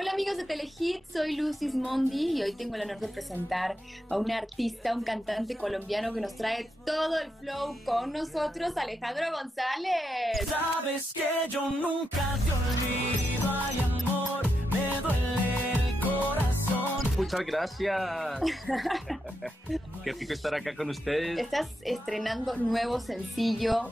Hola amigos de Telehit, soy Lucis Mondi y hoy tengo el honor de presentar a un artista, un cantante colombiano que nos trae todo el flow con nosotros, Alejandro González. Sabes que yo nunca te olvido, ay amor, me duele el corazón. Muchas gracias. Qué rico estar acá con ustedes. Estás estrenando nuevo sencillo.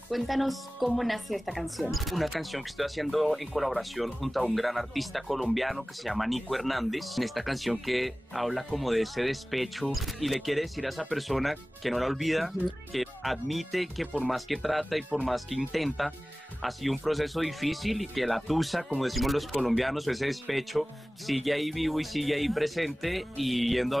Cuéntanos cómo nació esta canción. Una canción que estoy haciendo en colaboración junto a un gran artista colombiano que se llama Nico Hernández. En esta canción que habla como de ese despecho y le quiere decir a esa persona que no la olvida, que admite que por más que trata y por más que intenta, ha sido un proceso difícil y que la tusa, como decimos los colombianos, ese despecho, sigue ahí vivo y sigue ahí presente y viendo a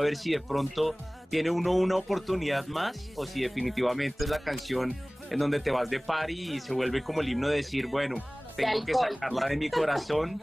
ver si de pronto tiene uno una oportunidad más o si definitivamente es la canción en donde te vas de party y se vuelve como el himno de decir, bueno, tengo que sacarla de mi corazón,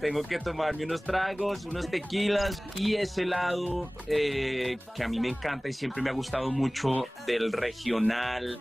tengo que tomarme unos tragos, unos tequilas y ese lado eh, que a mí me encanta y siempre me ha gustado mucho del regional,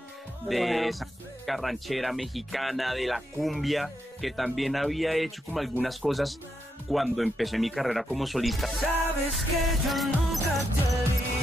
de esa ranchera mexicana, de la cumbia, que también había hecho como algunas cosas cuando empecé mi carrera como solista. Sabes que yo nunca te.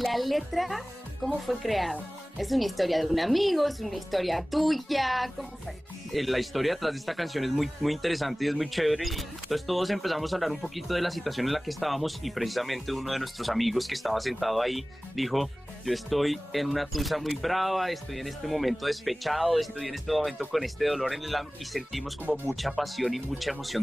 La letra, ¿cómo fue creada? ¿Es una historia de un amigo? ¿Es una historia tuya? ¿Cómo fue? Eh, la historia detrás de esta canción es muy, interesante y es muy chévere. Y entonces todos empezamos a hablar un poquito de la situación en la que estábamos y precisamente uno de nuestros amigos que estaba sentado ahí dijo, yo estoy en una tusa muy brava, estoy en este momento despechado, estoy en este momento con este dolor en el alma y sentimos como mucha pasión y mucha emoción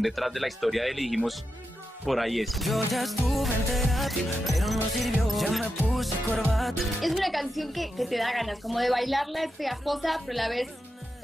detrás de la historia y dijimos, por ahí es. Yo ya estuve en terapia, pero no sirvió. Ya me puse corbata. Es una canción que, que te da ganas, como de bailarla, es pegajosa, pero a la vez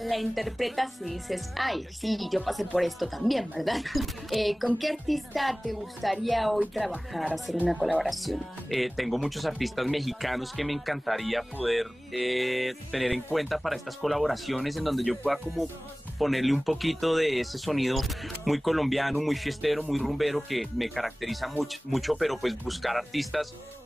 la interpretas y dices, ay, sí, yo pasé por esto también, ¿verdad? Eh, ¿Con qué artista te gustaría hoy trabajar, hacer una colaboración? Eh, tengo muchos artistas mexicanos que me encantaría poder eh, tener en cuenta para estas colaboraciones en donde yo pueda como ponerle un poquito de ese sonido muy colombiano, muy fiestero, muy rumbero que me caracteriza mucho, mucho pero pues buscar artistas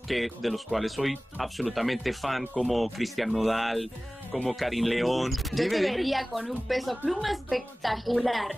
que de los cuales soy absolutamente fan como Cristian Nodal, como Karim León. Yo te vería con un peso pluma espectacular.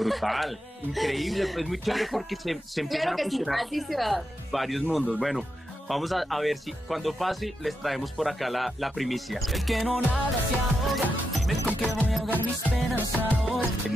Brutal, increíble, pues muy chévere porque se, se empiezan Claro a que sí, así se va. varios mundos. Bueno, vamos a, a ver si cuando pase les traemos por acá la, la primicia. El que no nada se ahoga. Dime con qué voy a ahogar mis penas ahora.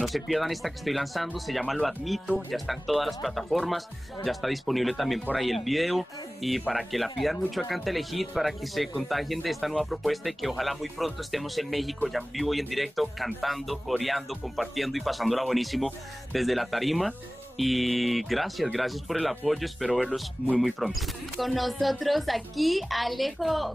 No se pierdan esta que estoy lanzando, se llama Lo Admito, ya está en todas las plataformas, ya está disponible también por ahí el video y para que la pidan mucho acá en para que se contagien de esta nueva propuesta y que ojalá muy pronto estemos en México ya en vivo y en directo, cantando, coreando, compartiendo y pasándola buenísimo desde la tarima. Y gracias, gracias por el apoyo, espero verlos muy muy pronto. Con nosotros aquí, Alejo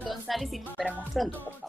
González, y te esperamos pronto, por favor.